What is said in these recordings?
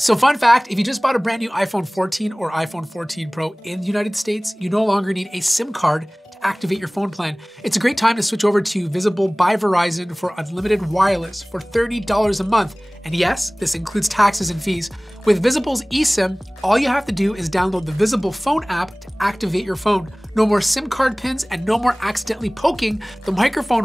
So fun fact, if you just bought a brand new iPhone 14 or iPhone 14 Pro in the United States, you no longer need a SIM card to activate your phone plan. It's a great time to switch over to Visible by Verizon for unlimited wireless for $30 a month. And yes, this includes taxes and fees. With Visible's eSIM, all you have to do is download the Visible phone app to activate your phone. No more SIM card pins and no more accidentally poking the microphone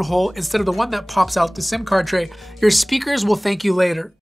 hole instead of the one that pops out the SIM card tray. Your speakers will thank you later.